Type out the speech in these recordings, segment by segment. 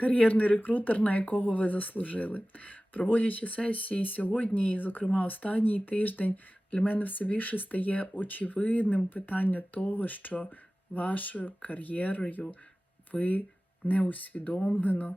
кар'єрний рекрутер, на якого ви заслужили. Проводячи сесії сьогодні, і, зокрема, останній тиждень, для мене все більше стає очевидним питання того, що вашою кар'єрою ви неусвідомлено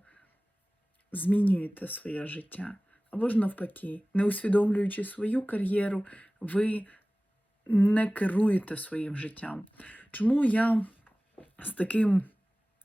змінюєте своє життя. Або ж навпаки, не усвідомлюючи свою кар'єру, ви не керуєте своїм життям. Чому я з таким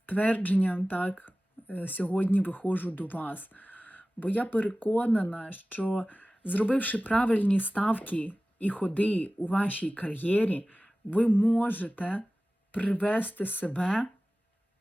твердженням так сьогодні виходжу до вас? Бо я переконана, що зробивши правильні ставки і ходи у вашій кар'єрі, ви можете привести себе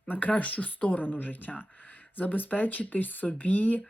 на кращу сторону життя, забезпечити собі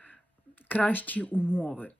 кращі умови.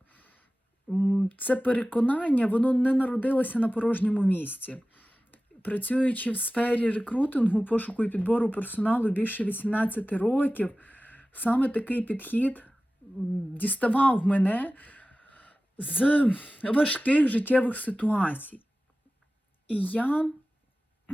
Це переконання, воно не народилося на порожньому місці. Працюючи в сфері рекрутингу, пошуку і підбору персоналу більше 18 років, саме такий підхід діставав мене з важких життєвих ситуацій. І я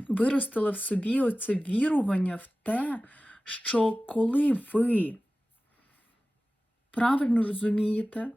виростила в собі оце вірування в те, що коли ви правильно розумієте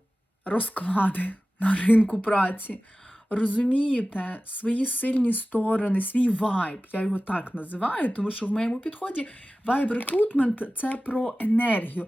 розклади на ринку праці, розумієте свої сильні сторони, свій вайб, я його так називаю, тому що в моєму підході вайб рекрутмент це про енергію,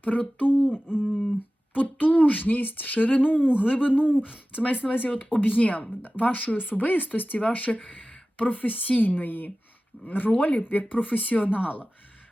про ту м, потужність, ширину, глибину. Це мається на увазі от об'єм вашої особистості, вашої професійної ролі як професіонала.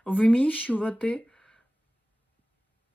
Виміщувати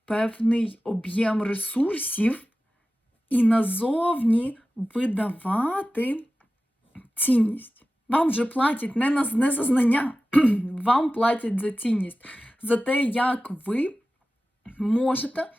певний об'єм ресурсів і назовні видавати цінність. Вам вже платять не, на, не за знання, вам платять за цінність, за те, як ви можете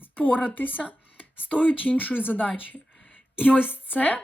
впоратися з тою чи іншою задачею. І ось це,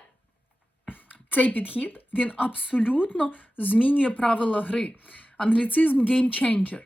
цей підхід, він абсолютно змінює правила гри. Англіцизм game changer.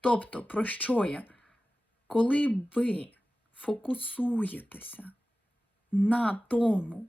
Тобто, про що я? Коли ви фокусуєтеся на тому,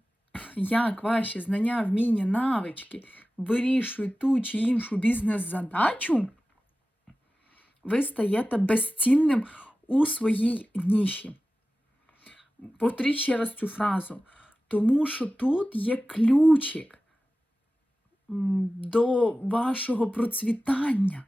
як ваші знання, вміння, навички вирішують ту чи іншу бізнес-задачу, ви стаєте безцінним у своїй ніші. Повторіть ще раз цю фразу. Тому що тут є ключик до вашого процвітання,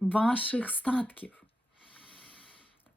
ваших статків.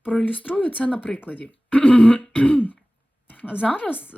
Проілюструю це на прикладі. Зараз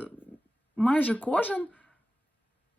майже кожен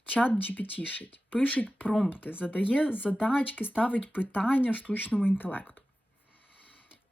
чат GPT-шить, пишеть промпти, задає задачки, ставить питання штучному інтелекту.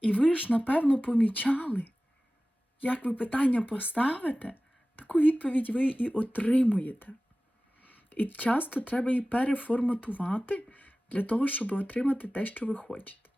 І ви ж, напевно, помічали, як ви питання поставите, таку відповідь ви і отримуєте. І часто треба її переформатувати для того, щоб отримати те, що ви хочете.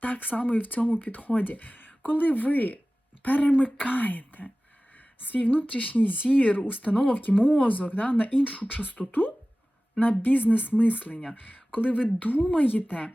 Так само і в цьому підході. Коли ви перемикаєте свій внутрішній зір, установки, мозок да, на іншу частоту, на бізнес-мислення, коли ви думаєте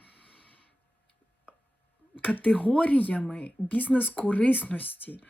категоріями бізнес-корисності,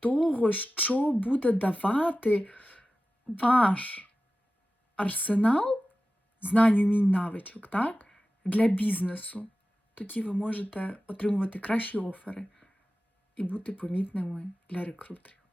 того, що буде давати ваш арсенал знань, умінь, навичок, так, для бізнесу, тоді ви можете отримувати кращі офери і бути помітними для рекрутерів.